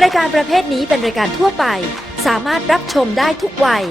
รายการประเภทนี้เป็นรายการทั่วไป สามารถรับชมได้ทุกวัย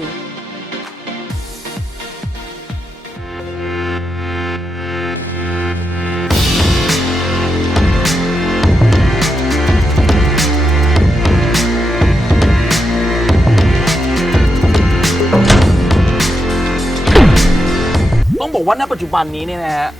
ต้องบอกว่าณปัจจุบันนี้เนี่ยนะฮะ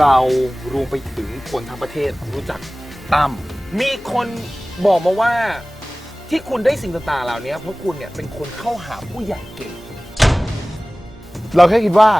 เรารวมไปถึงคนทั้งประเทศรู้จักตั้มมีคน บอกมาว่าที่คุณได้สิ่งต่างๆเหล่านี้เพราะคุณเนี่ยเป็นคนเข้าหาผู้ใหญ่เก่ง เราแค่คิดว่า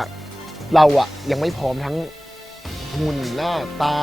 เราอะยังไม่พร้อมทั้งหุ่นหน้าตา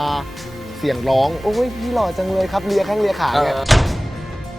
เสียงร้อง โอ้ยพี่หล่อจังเลยครับเลียแข้งเลียขาเนี่ย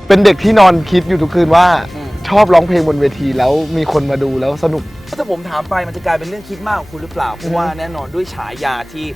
เป็นเด็กที่นอนคิดอยู่ทุกคืนว่าอืม ชอบร้องเพลงบนเวทีแล้วมีคนมาดูแล้วสนุก ถ้าผมถามไปมันจะกลายเป็นเรื่องคิดมากของคุณหรือเปล่า เพราะว่าแน่นอนด้วยฉายาที่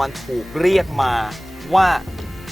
มันถูกเรียกมาว่า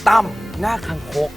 ตั้มหน้าคังคก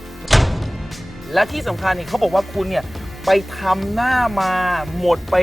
และที่สำคัญเนี่ยเขาบอกว่าคุณเนี่ยไปทำหน้ามาหมดไป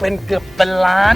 เป็นเกือบเป็นล้าน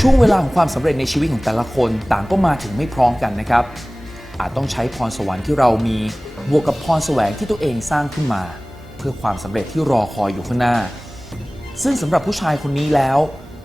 ช่วงเวลาของความสำเร็จในชีวิตของแต่ละคนต่างก็มาถึงไม่พร้อมกันนะครับ อาจต้องใช้พรสวรรค์ที่เรามีบวกกับพรแสวงที่ตัวเองสร้างขึ้นมา เพื่อความสำเร็จที่รอคอยอยู่ข้างหน้า ซึ่งสำหรับผู้ชายคนนี้แล้ว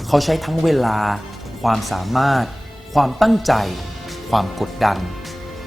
เขาใช้ทั้งเวลา ความสามารถ ความตั้งใจ ความกดดัน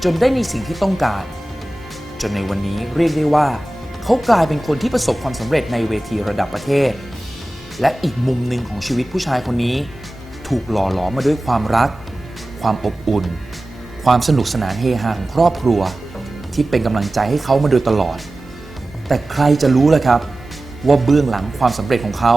จนได้ในสิ่งที่ต้องการ จนในวันนี้เรียกได้ว่า เขากลายเป็นคนที่ประสบความสำเร็จในเวทีระดับประเทศ และอีกมุมหนึ่งของชีวิตผู้ชายคนนี้ ถูกหล่อหลอมมาด้วยความรัก ความอบอุ่น ความสนุกสนานเฮฮาของครอบครัว ที่เป็นกำลังใจให้เขามาโดยตลอด แต่ใครจะรู้ล่ะครับ ว่าเบื้องหลังความสำเร็จของเขา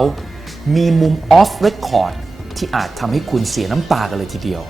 มีมุมออฟเรคคอร์ดที่อาจทำให้คุณเสียน้ำตากันเลยทีเดียว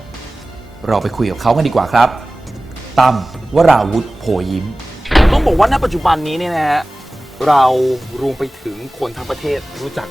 เราไปคุยกับเขากันดีกว่าครับ ตั้มวราวุธโพยิ้ม ต้องบอกว่าณปัจจุบันนี้เนี่ยนะฮะเรารวมไปถึงคนทั้งประเทศรู้จัก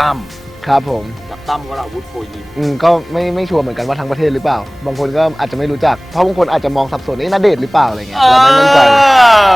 ตั้มครับผม กับตั้มวราวุธโพยิมอืมก็ไม่ไม่ชัวร์เหมือนกันว่าทั้งประเทศหรือเปล่า บางคนก็อาจจะไม่รู้จัก เพราะบางคนอาจจะมองสับสนนี่นาเดชน์หรือเปล่าอะไรเงี้ยเราไม่มั่นใจ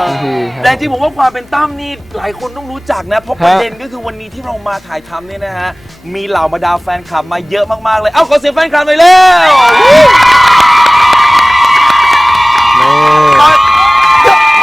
บางทีครับ แต่จริงๆผมว่าความเป็นตั้มนี่หลายคนต้องรู้จักนะ เพราะฮะประเด็นก็คือวันนี้ที่เรามาถ่ายทำเนี่ยนะฮะ มีเหล่าบรรดาแฟนคลับมาเยอะมากๆเลย เอ้าขอเสียงแฟนคลับหน่อยเร็วนี่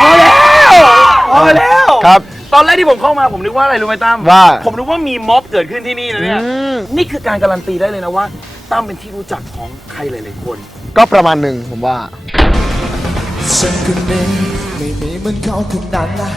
พอแล้วพอแล้วครับ ตอนแรกที่ผมเข้ามาผมนึกว่าอะไรรู้ไหมตั้มว่า ผมนึกว่ามีม็อบเกิดขึ้นที่นี่นะเนี่ยอืมนี่คือการการันตีได้เลยนะว่าตั้มเป็นที่รู้จักของใครหลายๆคน ก็ประมาณหนึ่งผมว่า ฉันคนนี้ไม่มีเหมือนเขาคนนั้นนะ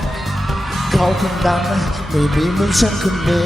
เขาคนนั้นนะไม่มีเหมือนฉันคนนี้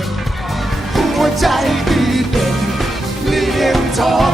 หัวใจดีเด่นเลี้ยงทอง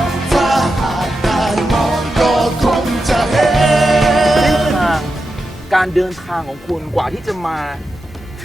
การเดินทางของคุณกว่าที่จะมา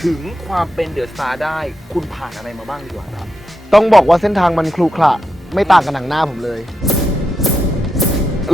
ถึงความเป็นเดอะสตาร์ได้ คุณผ่านอะไรมาบ้างดีกว่าครับ ต้องบอกว่าเส้นทางมันคลุขระไม่ต่างกับหนังหน้าผมเลย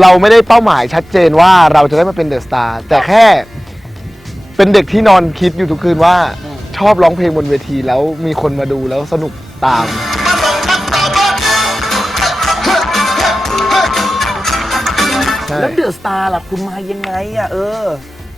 เราไม่ได้เป้าหมายชัดเจนว่าเราจะได้มาเป็นเดอะสตาร์แต่แค่เป็นเด็กที่นอนคิดอยู่ทุกคืนว่าอืม ชอบร้องเพลงบนเวทีแล้วมีคนมาดูแล้วสนุกตาม ใช่ แล้วเดอะสตาร์ล่ะคุณมายังไงอะเออ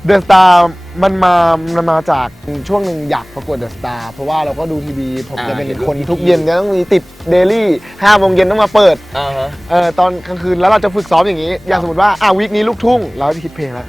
เดอะสตาร์มันมามันมาจากช่วงหนึ่งอยากประกวดเดอะสตาร์เพราะว่าเราก็ดูทีวี ผมอ่าจะเป็นเห็นคนรูปทุกทีวีเย็นจะต้องมีติดเดลี่ห้าโมงเย็นต้องมาเปิดอ่าฮะ เออตอนกลางคืนแล้วเราจะฝึกซ้อมอย่างนี้ อย่างสมมติว่าอ่าวีคนี้ลูกทุ่ง เราจะคิดเพลงแล้ว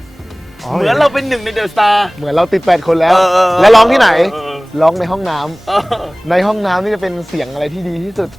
เหมือนเราเป็นหนึ่งในเดอะสตาร์ เหมือนเราติดแปดคนแล้ว เออเออเออแล้วร้องที่ไหน เออร้องในห้องน้ำเออในห้องน้ำนี่จะเป็นเสียงอะไรที่ดีที่สุด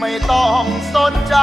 ไม่ต้องสนใจ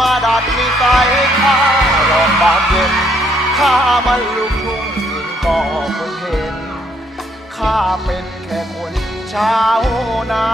มาดัดนิสัยข้าหลอกบานเย็นข้ามันลู กทุ่งก็คงเห็น ข้าเป็นแค่คนชาวนา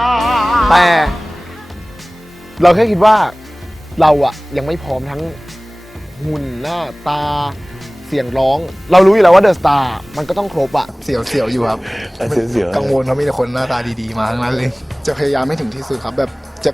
แต่ เราแค่คิดว่าเราอะยังไม่พร้อมทั้งหุ่นหน้าตาเสียงร้อง เรารู้อยู่แล้วว่าเดอะสตาร์มันก็ต้องครบอะเสียวเสียวๆอยู่ครับ เสียวๆ กังวลเพราะมีแต่คนหน้าตาดีๆมาทั้งนั้นเลย จะพยายามให้ถึงที่สุดครับแบบจะ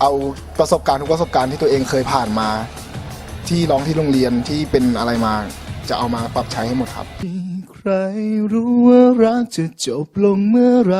เอาประสบการณ์ทุกประสบการณ์ที่ตัวเองเคยผ่านมา ที่ร้องที่โรงเรียนที่เป็นอะไรมา จะเอามาปรับใช้ให้หมดครับ ใครรู้ว่ารักจะจบลงเมื่อไหร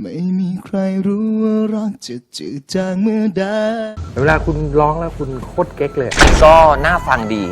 ไม่มีใครรู้ว่ารักจะจืดจางเมื่อใดเวลาคุณร้องแล้วคุณโคตรเก๊กเลย ก็น่าฟังดี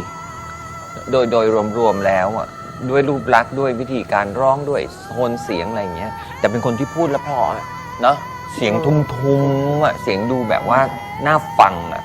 โดยโดยรวมๆแล้วอะด้วยรูปลักษณ์ด้วยวิธีการร้องด้วยโทนเสียงอะไรอย่างเงี้ย แต่เป็นคนที่พูดแล้วเพออะเนาะเสียงทุ้มๆอะเสียงดูแบบว่าน่าฟังอะ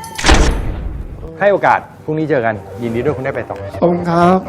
ให้โอกาส พรุ่งนี้เจอกัน ยินดีด้วยคุณได้ไปต่อ ขอบคุณครับ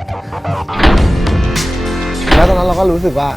แล้วตอนนั้นเราก็รู้สึกว่า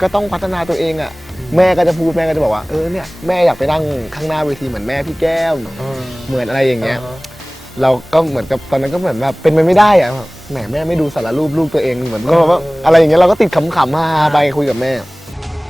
ก็ต้องพัฒนาตัวเองอะ แม่ก็จะพูดแม่ก็จะบอกว่า เออเนี่ยแม่อยากไปนั่งข้างหน้าเวทีเหมือนแม่พี่แก้ม เหมือนอะไรอย่างเงี้ย เราก็เหมือนกับตอนนั้นก็เหมือนแบบเป็นไปไม่ได้อะแบบแหมแม่ไม่ดูสารรูปลูกตัวเองเหมือนก็แบบว่าอะไรอย่างเงี้ยเราก็ติดขำๆมาไปคุยกับแม่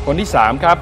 คนที่ 3 ครับ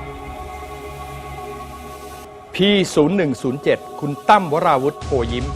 P0107 คุณตั้มวราวุธโพยิ้ม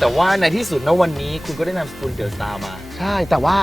แต่ว่าในที่สุดณวันนี้คุณก็ได้นามสกุลเดอะสตาร์มา ใช่แต่ว่า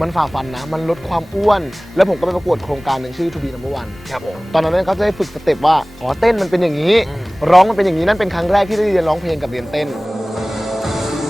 มันฝ่าฟันนะ มันลดความอ้วน แล้วผมก็ไปประกวดโครงการหนึ่งชื่อ To Be Number One ครับผม ตอนนั้นก็จะได้ฝึกสเต็ปว่าอ๋อเต้นมันเป็นอย่างนี้ อืม ร้องมันเป็นอย่างนี้นั่นเป็นครั้งแรกที่ได้เรียนร้องเพลงกับเรียนเต้น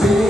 ที่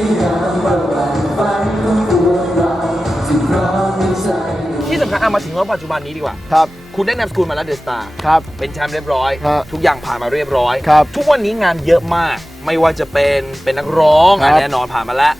สำคัญเอามาถึงว่าปัจจุบันนี้ดีกว่า ครับ คุณได้นามสกุลมาแล้วเดอะสตาร์ครับ เป็นแชมป์เรียบร้อยครับทุกอย่างผ่านมาเรียบร้อย ครับทุกวันนี้งานเยอะมาก ไม่ว่าจะเป็นเป็นนักร้องครับ อะแน่นอนผ่านมาแล้ว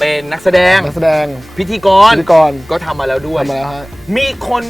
เป็นนักแสดง นักแสดงพิธีกร พิธีกรก็ทำมาแล้วด้วย ทำมาแล้วฮะ มีคน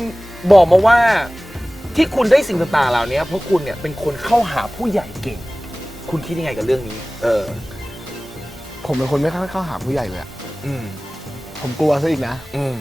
บอกมาว่าที่คุณได้สิ่งต่างๆเหล่านี้เพราะคุณเนี่ยเป็นคนเข้าหาผู้ใหญ่เก่ง คุณคิดยังไงกับเรื่องนี้ เออ ผมเป็นคนไม่ค่อยเข้าหาผู้ใหญ่เลยอะอืม ผมกลัวซะอีกนะ อืม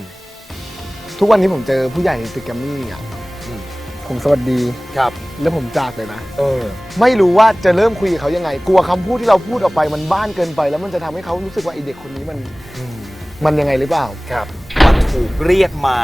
ทุกวันนี้ผมเจอผู้ใหญ่ในตึกแกรมมี่อะอืม ผมสวัสดีครับแล้วผมจากเลยนะ เออ ไม่รู้ว่าจะเริ่มคุยกับเขายังไง กลัวคำพูดที่เราพูดออกไปมันบ้านเกินไป แล้วมันจะทำให้เขารู้สึกว่าไอเด็กคนนี้มันอืม มันยังไงหรือเปล่า ครับ มันถูกเรียกมา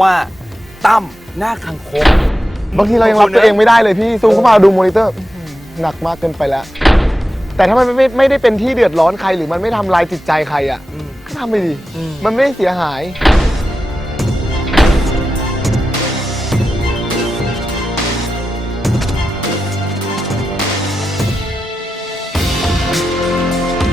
ว่าตั้มหน้าคังคก บางทีเรายังรับตัวเองไม่ได้เลยพี่ซูมเข้ามาดูมอนิเตอร์อื้อหือหนักมากเกินไปแล้ว แต่ถ้ามันไม่ไม่ไม่ได้เป็นที่เดือดร้อนใครหรือมันไม่ทำลายจิตใจใครอะอืมก็ทำไปดิอืมมันไม่ได้เสียหาย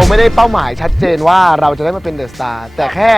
เราไม่ได้เป้าหมายชัดเจนว่าเราจะได้มาเป็นเดอะสตาร์แต่แค่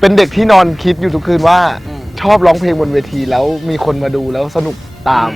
เป็นเด็กที่นอนคิดอยู่ทุกคืนว่าอืม ชอบร้องเพลงบนเวทีแล้วมีคนมาดูแล้วสนุกตาม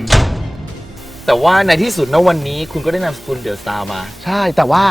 แต่ว่าในที่สุดณวันนี้คุณก็ได้นามสกุลเดอะสตาร์มา ใช่แต่ว่า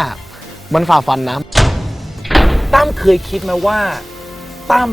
มันฝ่าฟันนะ ตั้มเคยคิดไหมว่า ตั้ม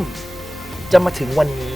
จะมาถึงวันนี้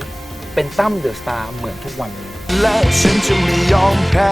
เป็นตั้มเดอะสตาร์เหมือนทุกวันนี้ และฉันจะไม่ยอมแพ้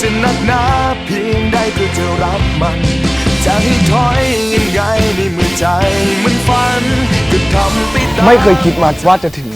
จะหนักหนาเพียงใดก็จะรับมัน จะให้ถอยยังไงในเมื่อใจมันฝันก็ทำไปตามไม่เคยคิดมาว่าจะถึง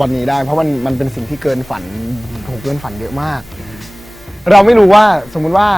วันนี้ได้ เพราะมันมันเป็นสิ่งที่เกินฝันถูกเกินฝันเยอะมาก เราไม่รู้ว่าสมมุติว่า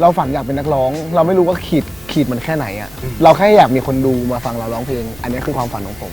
เราฝันอยากเป็นนักร้อง เราไม่รู้ว่าขีดขีดมันแค่ไหนอะเราแค่อยากมีคนดูมาฟังเราร้องเพลง อันนี้คือความฝันของผม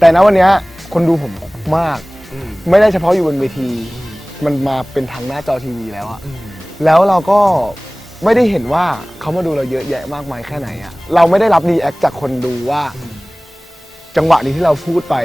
แต่ณวันเนี้ยคนดูผมมากอืมไม่ได้เฉพาะอยู่บนเวที มันมาเป็นทางหน้าจอทีวีแล้วอะแล้วเราก็ ไม่ได้เห็นว่าเขามาดูเราเยอะแยะมากมายแค่ไหนอะเราไม่ได้รับรีแอคจากคนดูว่า จังหวะนี้ที่เราพูดไป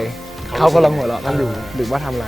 เขาเขากำลังหัวเราะกันอยู่หรือว่าทำอะไร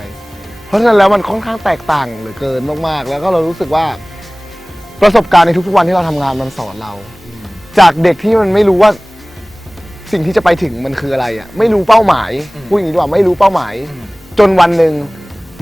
เพราะฉะนั้นแล้วมันค่อนข้างแตกต่างเหลือเกินมากๆ แล้วก็เรารู้สึกว่า ประสบการณ์ในทุกๆวันที่เราทำงานมันสอนเรา จากเด็กที่มันไม่รู้ว่าสิ่งที่จะไปถึงมันคืออะไรอะ ไม่รู้เป้าหมายอืมพูดอย่างนี้ดีกว่าไม่รู้เป้าหมาย อืม จนวันหนึ่ง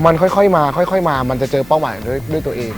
มันค่อยๆมา ค่อย ๆ มา มันจะเจอเป้าหมายด้วยด้วยตัวเอง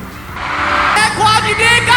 ความยินดีครับ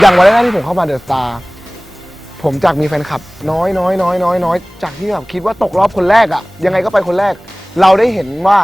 อย่างวันแรกที่ผมเข้ามาเดอะสตาร์ผมจากมีแฟนคลับ น้อยน้อยน้อยน้อยน้อยจากที่แบบคิดว่าตกรอบคนแรกอะยังไงก็ไปคนแรก เราได้เห็นว่า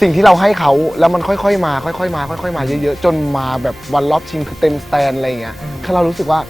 สิ่งที่เราให้เขาแล้วมันค่อยๆ มา ค่อยๆ มา ค่อยๆ มาเยอะๆ จนมาแบบวันรอบชิงคือเต็มสแตนอะไรอย่างเงี้ยแค่เรารู้สึกว่า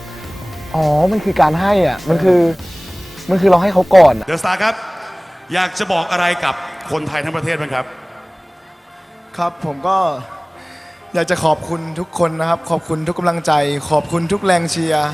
อ๋อ มันคือการให้อะ มันคือ มันคือเราให้เขาก่อนอะเดอะสตาร์ครับ อยากจะบอกอะไรกับคนไทยทั้งประเทศบ้างครับ ครับผมก็ อยากจะขอบคุณทุกคนนะครับ ขอบคุณทุกกำลังใจ ขอบคุณทุกแรงเชียร์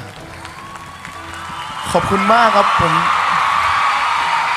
ขอบคุณมากครับผม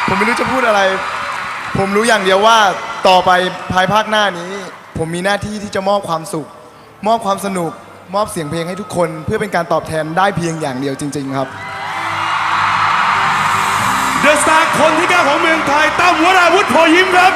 ผมไม่รู้จะพูดอะไร ผมรู้อย่างเดียวว่าต่อไปภายภาคหน้านี้ ผมมีหน้าที่ที่จะมอบความสุข มอบความสนุก มอบเสียงเพลงให้ทุกคน เพื่อเป็นการตอบแทนได้เพียงอย่างเดียวจริง ๆ ครับเดอะสตาร์คนที่เก้าของเมืองไทยตั้มวราวุธโพยิ้มครับ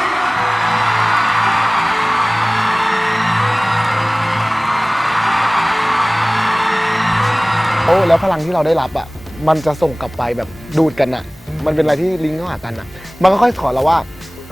แล้วพลังที่เราได้รับอะมันจะส่งกลับไปแบบดูดกันอะมันเป็นอะไรที่ลิงก์เข้าหากันอะมันก็ค่อยสอนเราว่า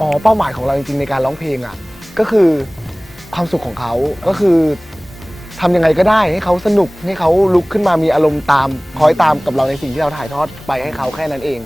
อ๋อเป้าหมายของเราจริงๆในการร้องเพลงอะก็คือความสุขของเขาก็คือทำยังไงก็ได้ให้เขาสนุกให้เขาลุกขึ้นมามีอารมณ์ตามคอยตามกับเราในสิ่งที่เราถ่ายทอดไปให้เขาแค่นั้นเอง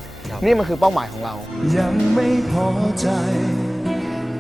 นี่มันคือเป้าหมายของเรา ยังไม่พอใจ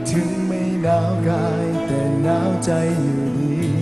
ถึงไม่หนาวกายแต่หนาวใจอยู่ดี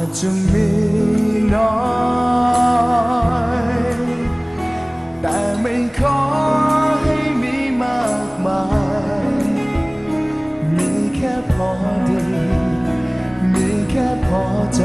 อาจจะมีน้อย แต่ไม่ขอให้มีมากมาย มีแค่พอดี มีแค่พอใจ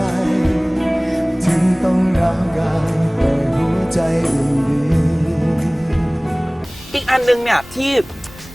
ถึงต้องหนาวกายแต่หัวใจอุ่นดีอีกอันหนึงเนี่ยที่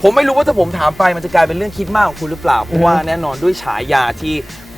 ผมไม่รู้ว่าถ้าผมถามไปมันจะกลายเป็นเรื่องคิดมากของคุณหรือเปล่า เพราะว่าแน่นอนด้วยฉายาที่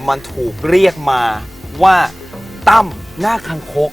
มันถูกเรียกมา ว่าตั้มหน้าคังคก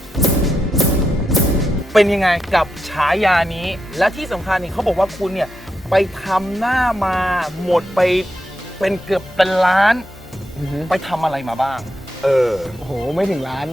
เป็นยังไงกับฉายานี้ และที่สำคัญนี่เขาบอกว่าคุณเนี่ย ไปทำหน้ามาหมดไปเป็นเกือบเป็นล้าน อือฮึไปทำอะไรมาบ้าง เออ โอ้โห ไม่ถึงล้าน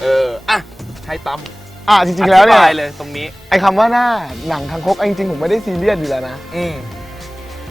เออ อะให้ตั้มอะจริงๆแล้วเนี่อยธิบาเลยตรงนี้ ไอ้คำว่าหน้าหนังคังคกเอาจริงๆผมไม่ได้ซีเรียสอยู่แล้วนะ อืม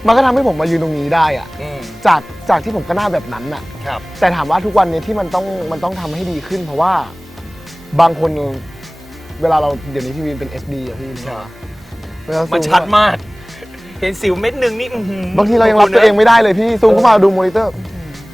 มันก็ทำให้ผมมายืนตรงนี้ได้อะอืมจากจากที่ผมก็หน้าแบบนั้นอะครับ แต่ถามว่าทุกวันเนี้ที่มันต้องมันต้องทำให้ดีขึ้น เพราะว่าบางคนเวลาเราเดี๋ยวนี้ทีวีเป็น SD อะพี่ครับ เวลาซูมันชัดมาก เห็นสิวเม็ดหนึ่งนี่อื้อหือบางทีเรายังรับตัวเองไม่ได้เลยพี่ซูมเข้ามาดูมอนิเตอร์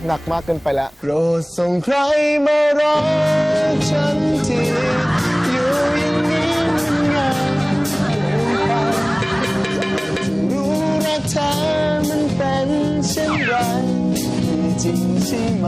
หนักมากเกินไปแล้ว โปรดส่งใครมารักฉันที เธอมันเป็นเช่นไรมีจริงใช่ไหม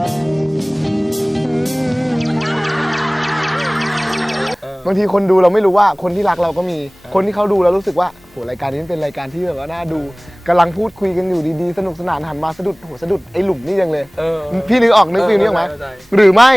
บางทีคนดูเราไม่รู้ว่าคนที่รักเราก็มี คนที่เขาดูแล้วรู้สึกว่าโหรายการนี้มันเป็นรายการที่แบบว่าน่าดูกำลังพูดคุยกันอยู่ดีๆ สนุกสนานหันมาสะดุดโหสะดุดไอ้หลุมนี่ยังเลย เออ พี่นึกออกนึกฟิลนี้ออกไหมเข้าใจหรือไม่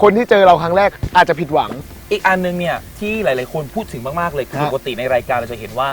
คนที่เจอเราครั้งแรกอาจจะผิดหวัง อีกอันหนึงเนี่ยที่หลาย ๆ คนพูดถึงมาก ๆ เลยคือฮะปกติในรายการเราจะเห็นว่า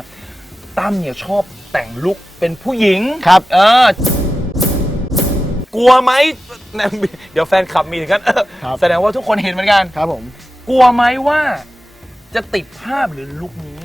ตั้มเนี่ยชอบ แต่งลุคเป็นผู้หญิงครับ เออกลัวไหมเนี่ยเดี๋ยวแฟนคลับมีถึงกันเออครับ แสดงว่าทุกคนเห็นเหมือนกัน ครับผม กลัวไหมว่า จะติดภาพหรือลุคนี้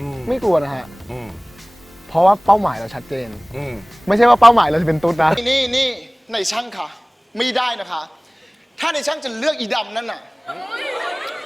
อืมไม่กลัวนะฮะ อืมเพราะว่าเป้าหมายเราชัดเจน อืมไม่ใช่ว่าเป้าหมายเราจะเป็นตุ๊ดนะ นี่นี่ในช่างค่ะ ไม่ได้นะคะ ถ้าในช่างจะเลือกอีดำนั่นน่ะ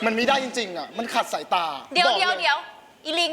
มันไม่ได้จริงๆอะ มันขัดสายตาเดี๋ยวบอกเดี๋ยวลเดี๋ยวอีลิง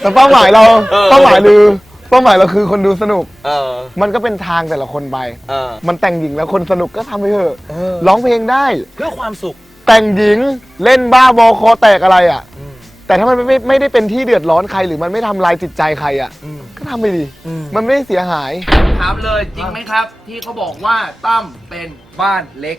แต่เป้าหมายเราเออ เป้าหมายคือเป้าหมายเราคือคนดูสนุก เออ มันก็เป็นทางแต่ละคนไป เออ มันแต่งหญิงแล้วคนสนุกก็ทำไปเถอะเออ ร้องเพลงได้ เพื่อความสุขแต่งหญิงเล่นบ้าบอคอแตกอะไรอะ อืมแต่ถ้ามันไม่ไม่ไม่ได้เป็นที่เดือดร้อนใครหรือมันไม่ทำลายจิตใจใครอะ อืม ก็ทำไปดีอืม มันไม่ได้เสียหาย ถามเลยจริงไหมครับ ที่เขาบอกว่าตั้มเป็นบ้านเล็ก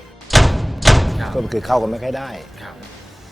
ก็คือเข้ากันไม่ค่อยได้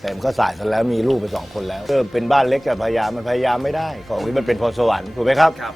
แต่มันก็สายซะแล้วมีลูกไปสองคนแล้วเริ่มเป็นบ้านเล็กกับพยายามมันพยายามไม่ได้ ของนี้มันเป็นพรสวรรค์ถูกไหมครับครับ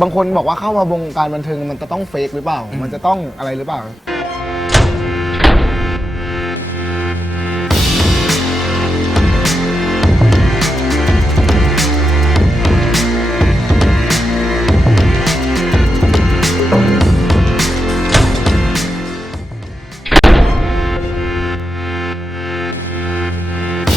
บางคนบอกว่าเข้ามาวงการบันเทิงมันจะต้องเฟกหรือเปล่า มันจะต้องอะไรหรือเปล่า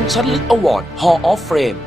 มชัดลึกอวอร์ด Hall of Frame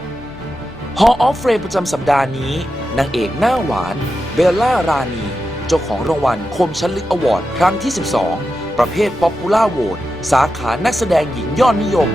Hall of Frame ประจำสัปดาห์นี้ นางเอกหน้าหวาน เบลล่ารานี เจ้าของรางวัลคมชัดลึกอวอร์ด ครั้งที่ 12 ประเภท Popular Vote สาขานักแสดงหญิงยอดนิยม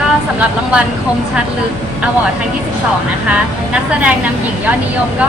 ก็สำหรับรางวัลคมชัดลึกอวอร์ดครั้งที่ 12 นะคะ นักแสดงนำหญิงยอดนิยมก็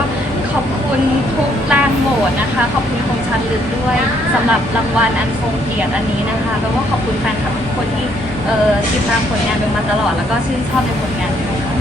ขอบคุณทุกลานโหวตนะคะ ขอบคุณคงชันลึกด้วยสำหรับรางวัลอันทรงเกียรติอันนี้นะคะแล้วก็ขอบคุณแฟนคลับทุกคนที่เอ่อติดตามผลงานเบลมาตลอดแล้วก็ชื่นชอบในผลงานของเขา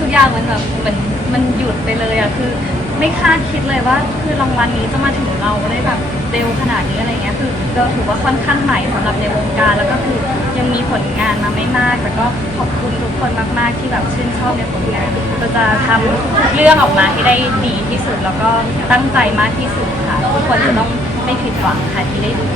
ทุกอย่างมันแบบมันมันหยุดไปเลยอะคือ ไม่คาดคิดเลยว่า คือรางวัลนี้จะมาถึงเราได้แบบ เร็วขนาดนี้อะไรเงี้ยคือเราถือว่าค่อนข้างใหม่สำหรับในวงการ แล้วก็คือยังมีผลงานมาไม่มากแต่ก็ขอบคุณทุกคนมาก ๆ ที่แบบชื่นชอบในผลงานเราจะทำทุกเรื่องออกมาให้ได้ดีที่สุด แล้วก็ตั้งใจมากที่สุดค่ะทุกคนจะต้องไม่ผิดหวังค่ะที่ได้ดู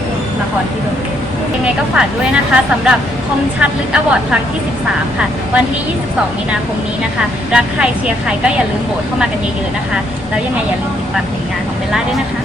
ละครที่โดดเด่นยังไงก็ฝากด้วยนะคะสำหรับคมชัดลึกอวอร์ดครั้งที่ 13 ค่ะ วันที่ 22 มีนาคมนี้นะคะรักใครเชียร์ใครก็อย่าลืมโหวตเข้ามากันเยอะๆนะคะ แล้วยังไงอย่าลืมติดตามผลงานของเบลล่าด้วยนะคะ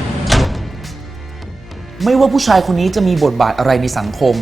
ไม่ว่าผู้ชายคนนี้จะมีบทบาทอะไรในสังคม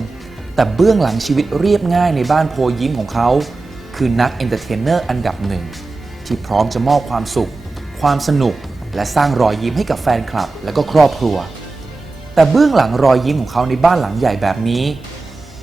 แต่เบื้องหลังชีวิตเรียบง่ายในบ้านโพยิ้มของเขา คือนักเอนเตอร์เทนเนอร์อันดับหนึ่ง ที่พร้อมจะมอบความสุข ความสนุก และสร้างรอยยิ้มให้กับแฟนคลับ และก็ครอบครัว แต่เบื้องหลังรอยยิ้มของเขาในบ้านหลังใหญ่แบบนี้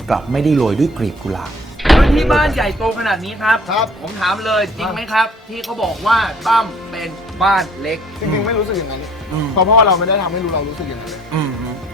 กลับไม่ได้โรยด้วยกลีบกุหลาบพื้นที่บ้านใหญ่โตขนาดนี้ครับ ครับ ผมถามเลยจริงไหมครับ ที่เขาบอกว่าตั้มเป็นบ้านเล็ก จริงๆไม่รู้สึกอย่างนั้นอืมเพราะพ่อเราไม่ได้ทำให้รู้เรารู้สึกอย่างนั้นเลย อืม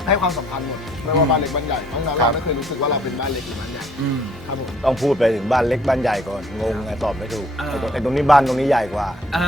ให้ความสำคัญหมดไม่ว่าบ้านเล็กบ้านใหญ่เพราะฉะนั้นครัเราบไม่เคยรู้สึกว่าเราเป็นบ้านเล็กหรือบ้านใหญ่อืม ครับผม ต้องพูดไปถึงบ้านเล็กบ้านใหญ่ก่อนงงไงตอบไม่ถูกอ่า ไอ้ตรงไอ้ตรงนี้บ้านตรงนี้ใหญ่กว่า อ่า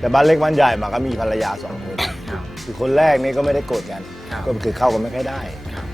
แต่บ้านเล็กบ้านใหญ่มาก็มีภรรยาสองคนครับคือคนแรกนี่ก็ไม่ได้โกรธกัน ครับก็คือเข้ากันไม่ค่อยได้ ครับ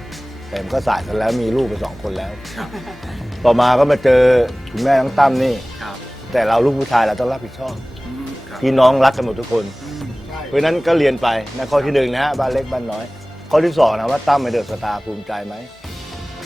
แต่มันก็สายกันแล้วมีลูกไปสองคนแล้ว ครับต่อมาก็มาเจอคุณแม่น้องตั้มนี่ ครับแต่เราลูกผู้ชายเราต้องรับผิดชอบอืมครับพี่น้องรักกันหมดทุกคน อืมใช่เพราะฉะนั้นก็เรียนไปนะข้อที่หนึ่งนะฮะบ้านเล็กบ้านน้อย ข้อที่สองนะว่าตั้มไปเดอะสตาร์ภูมิใจไหม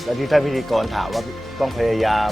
แล้วที่ท่านพิธีกรถามว่าต้องพยายาม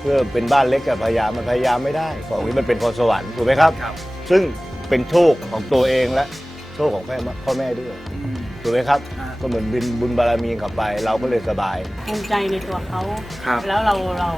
เพื่อเป็นบ้านเล็กกับพยายามมันพยายามไม่ได้ของนี้มันเป็นพรสวรรค์ถูกไหมครับ ครับ ซึ่งเป็นโชคของตัวเองและโชคของแม่พ่อแม่ด้วยอืม ถูกไหมครับ อ่า ก็เหมือนบุญบุญบารมีกลับไป เราก็เลยสบาย ภูมิใจในตัวเขา ครับ แล้วเราเรา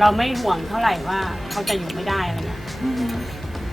เราไม่ห่วงเท่าไหร่ว่าเขาจะอยู่ไม่ได้อะไรเงี้ย อืม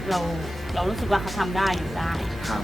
เราเรารู้สึกว่าเขาทำได้อยู่ได้ ครับ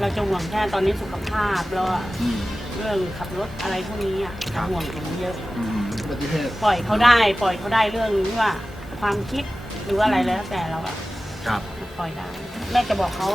เราจะห่วงแค่ตอนนี้สุขภาพแล้วอะอืม เรื่องขับรถอะไรพวกนี้อะครับ ห่วงตรงนี้เยอะ อืมอุบัติเหตุปล่อยเขาได้ ปล่อยเขาได้เรื่องที่ว่าความคิดหรือว่าอะไรแล้วแต่เราอะครับปล่อยได้แม่จะบอกเขา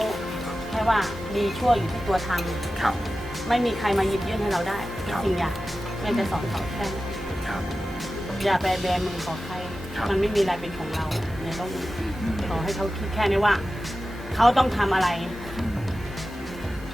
แค่ว่าดีชั่วอยู่ที่ตัวทครับำไม่มีใครมาหยิบยื่นให้เราได้ครับจริงอย่างแม่จะสอนเขาแค่นั้นครับ อย่าไปแบมือขอใคร ครับ มันไม่มีอะไรเป็นของเราในโลกนี้ขอให้เขาคิดแค่นี้ว่า เขาต้องทำอะไร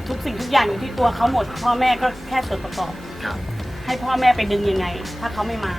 ทุกสิ่งทุกอย่างอยู่ที่ตัวเขาหมด พ่อแม่ก็แค่ส่วนประกอบ ครับให้พ่อแม่ไปดึงยังไง ถ้าเขาไม่มา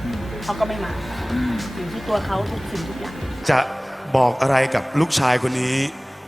เขาก็ไม่มาอืมอยู่ที่ตัวเขาทุกสิ่งทุกอย่าง จะบอกอะไรกับลูกชายคนนี้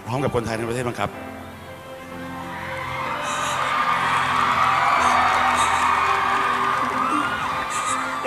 พร้อมกับคนไทยในประเทศบ้างครับ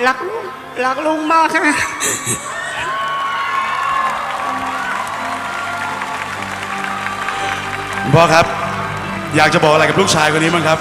รักรักลุงมากค่ะคุณพ่อครับ อยากจะบอกอะไรกับลูกชายคนนี้บ้างครับ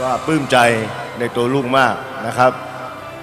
ว่าปลื้มใจในตัวลูกมากนะครับ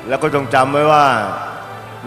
แล้วก็จงจำไว้ว่า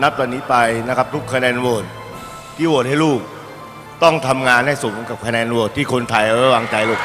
นับตอนนี้ไปนะครับ ทุกคะแนนโหวตที่โหวตให้ลูก ต้องทำงานให้สูงกับคะแนนโหวตที่คนไทยไว้วางใจลูก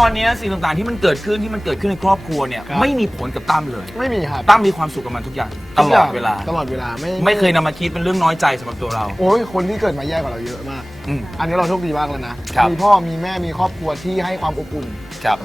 ตอนนี้สิ่งต่างๆที่มันเกิดขึ้นที่มันเกิดขึ้นในครอบครัวเนี่ยครับ ไม่มีผลกับตั้มเลย ไม่มีครับตั้มมีความสุขกับมันทุกอย่างตลอดเวลา ตลอดเวลาไม่ไม่เคยนำมาคิดเป็นเรื่องน้อยใจสำหรับตัวเรา โอ้ยคนที่เกิดมาแย่กว่าเราเยอะมาก อืม อันนี้เราโชคดีมากแล้วนะครับ มีพ่อมีแม่มีครอบครัวที่ให้ความอบอุ่น ครับ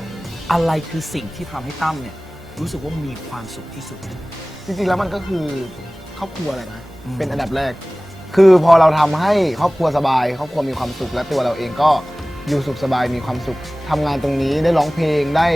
อะไรคือสิ่งที่ทำให้ตั้มเนี่ย รู้สึกว่ามีความสุขที่สุด จริงๆแล้วมันก็คือครอบครัวแหละนะอืม เป็นอันดับแรก คือพอเราทำให้ครอบครัวสบาย ครอบครัวมีความสุขและตัวเราเองก็ อยู่สุขสบายมีความสุขทำงานตรงนี้ได้ร้องเพลงได้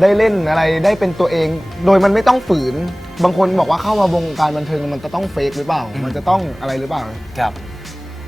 ได้เล่นอะไรได้เป็นตัวเอง โดยมันไม่ต้องฝืน บางคนบอกว่าเข้ามาวงการบันเทิงมันจะต้องเฟกหรือเปล่า มันจะต้องอะไรหรือเปล่า ครับ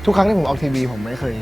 ทุกครั้งที่ผมออกทีวีผมไม่เคย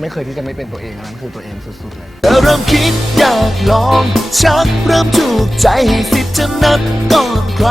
ไม่เคยที่จะไม่เป็นตัวเองอันนั้นคือตัวเองสุดๆเลย เธอเริ่มคิดอยากลองชักเริ่มถูกใจให้สิทธิ์จะนัดก่อนใคร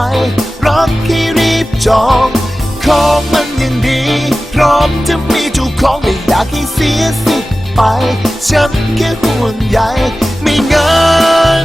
รักให้รีบจองของมันยังดี พร้อมจะมีเจ้าของไม่อยากให้เสียสิทธิ์ ไป ฉันแค่ห่วงใยไม่งั้น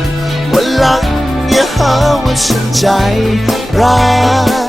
วันหลังอย่าหาว่าฉันใจร้าย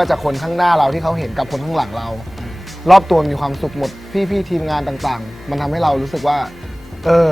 ่ว่าจะคนข้างหน้าเราที่เขาเห็นกับคนข้างหลังเรา รอบตัวมีความสุขหมดพี่ๆทีมงานต่างๆ มันทำให้เรารู้สึกว่า เออ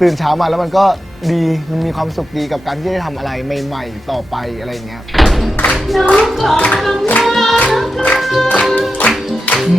ตื่นเช้ามาแล้วมันก็ดีมันมีความสุขดีกับการที่ได้ทำอะไรใหม่ๆต่อไปอะไรอย่างเงี้ย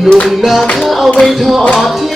นุ่มนาข้าไม่ทอดทิ้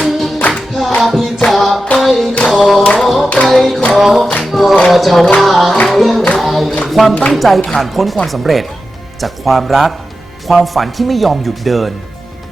ง ไปขอไปขอก็จะว่าอย่างไรความตั้งใจผ่านพ้นความสำเร็จ จากความรัก ความฝันที่ไม่ยอมหยุดเดิน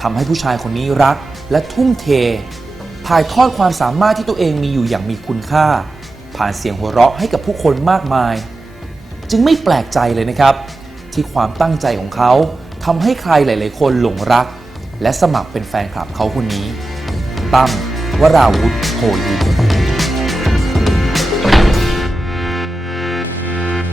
ทำให้ผู้ชายคนนี้รักและทุ่มเท ถ่ายทอดความสามารถที่ตัวเองมีอยู่อย่างมีคุณค่า ผ่านเสียงหัวเราะให้กับผู้คนมากมาย จึงไม่แปลกใจเลยนะครับ ที่ความตั้งใจของเขาทำให้ใครหลาย ๆ คนหลงรัก และสมัครเป็นแฟนคลับเขาคนนี้ตั้ม วราวุธโพลี